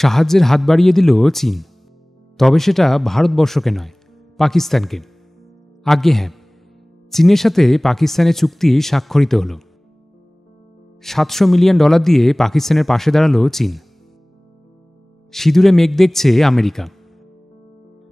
সাহায্যের হাত বাড়িয়ে দিল চীন। তবে সেটা ভারতবর্ষকে নয়, পাকিস্তানকে। আজ্ঞে হ্যাঁ চীনের সাথে পাকিস্তানের চুক্তি স্বাক্ষরিত হল। সাতশো মিলিয়ন ডলার দিয়ে পাকিস্তানের পাশে দাঁড়াল চীন। সিঁদুরে মেঘ দেখছে আমেরিকা।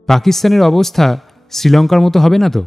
পাকিস্তানের অবস্থা শ্রীলঙ্কার মতো হবে না তো?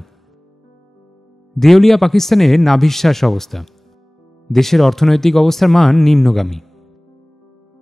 দেউলিয়া পাকিস্তানের নাভিশ্বাস অবস্থা। দেশের অর্থনৈতিক অবস্থার মান নিম্নগামী।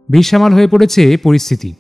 বেসামাল হয়ে পড়েছে পরিস্থিতি,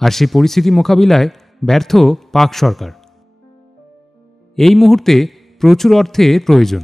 আর সেই পরিস্থিতি মোকাবিলায় ব্যর্থ পাক সরকার। এই মুহূর্তে প্রচুর অর্থে প্রয়োজন।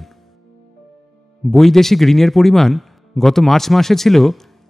বৈদেশিক ঋণের পরিমাণ গত মার্চ মাসে ছিল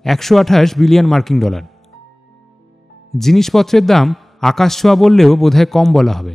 একশো আঠাশ বিলিয়ন মার্কিন ডলার। জিনিসপত্রের দাম আকাশ ছোঁয়া বললেও বোধহয় কম বলা হবে।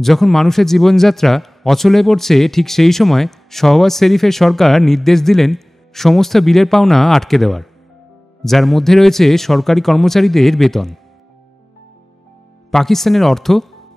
যখন মানুষের জীবনযাত্রা অচলে পড়ছে, ঠিক সেই সময় সহবাজ শরীফের সরকার নির্দেশ দিলেন, সমস্ত বিলের পাওনা আটকে দেওয়ার। যার মধ্যে রয়েছে সরকারি কর্মচারীদের বেতন। পাকিস্তানের অর্থ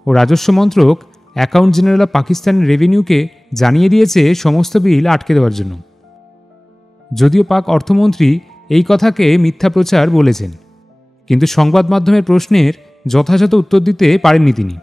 ও রাজস্ব মন্ত্রক অ্যাকাউন্ট জেনারেল অফ পাকিস্তানের রেভিনিউকে জানিয়ে দিয়েছে সমস্ত বিল আটকে দেওয়ার জন্য। যদিও পাক অর্থমন্ত্রী এই কথাকে মিথ্যা প্রচার বলেছেন, কিন্তু সংবাদ মাধ্যমের প্রশ্নের যথাযথ উত্তর দিতে পারেননি তিনি।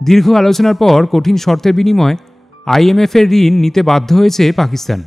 দীর্ঘ আলোচনার পর কঠিন শর্তের বিনিময় আইএমএফের ঋণ নিতে বাধ্য হয়েছে পাকিস্তান।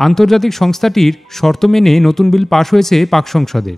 আন্তর্জাতিক সংস্থাটির শর্ত মেনে নতুন বিল পাশ হয়েছে পাক সংসদে।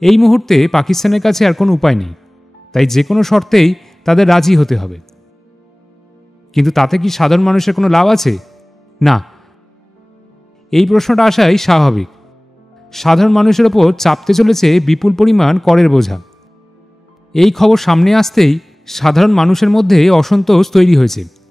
এই মুহূর্তে পাকিস্তানের কাছে আর কোনো উপায় নেই। তাই যে কোনো শর্তেই তাদের রাজি হতে হবে। কিন্তু তাতে কি সাধারণ মানুষের কোনো লাভ আছে? না। এই প্রশ্নটা আসাই স্বাভাবিক। সাধারণ মানুষের ওপর চাপতে চলেছে বিপুল পরিমাণ করের বোঝা। এই খবর সামনে আসতেই সাধারণ মানুষের মধ্যে অসন্তোষ তৈরি হয়েছে।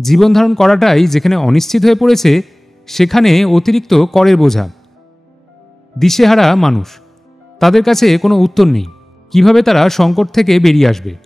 জীবন ধারণ করাটাই যেখানে অনিশ্চিত হয়ে পড়েছে, সেখানে অতিরিক্ত করের বোঝা। দিশেহারা মানুষ, তাদের কাছে কোনো উত্তর নেই, কীভাবে তারা সংকট থেকে বেরিয়ে আসবে।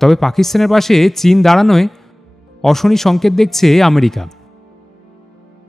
তবে পাকিস্তানের পাশে চীন দাঁড়ানোয় অশনি সংকেত দেখছে আমেরিকা।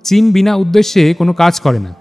চীন বিনা উদ্দেশ্যে কোনো কাজ করে না।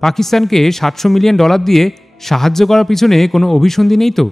পাকিস্তানকে সাতশো মিলিয়ন ডলার দিয়ে সাহায্য করার পিছনে কোনো অভিসন্ধি নেই তো?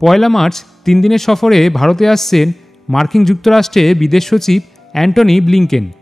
পয়লা মার্চ, তিন দিনের সফরে ভারতে আসছেন মার্কিন যুক্তরাষ্ট্রে বিদেশ সচিব অ্যান্টনি ব্লিংকেন।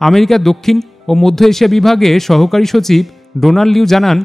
আমেরিকার দক্ষিণ ও মধ্য এশিয়া বিভাগের সহকারী সচিব ডোনাল্ড লিউ জানান,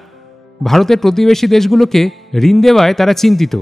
ভারতের প্রতিবেশী দেশগুলোকে ঋণ দেওয়ায় তারা চিন্তিত।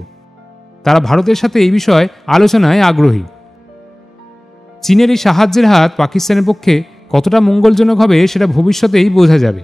তারা ভারতের সাথে এই বিষয়ে আলোচনায় আগ্রহী। চীনের এই সাহায্যের হাত পাকিস্তানের পক্ষে কতটা মঙ্গলজনক হবে সেটা ভবিষ্যতেই বোঝা যাবে।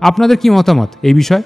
আপনাদের কি মতামত এই বিষয়ে?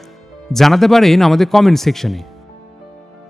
জানাতে পারেন আমাদের কমেন্ট সেকশনে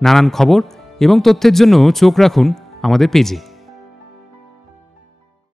নানান খবর এবং তথ্যের জন্য চোখ রাখুন আমাদের পেজে।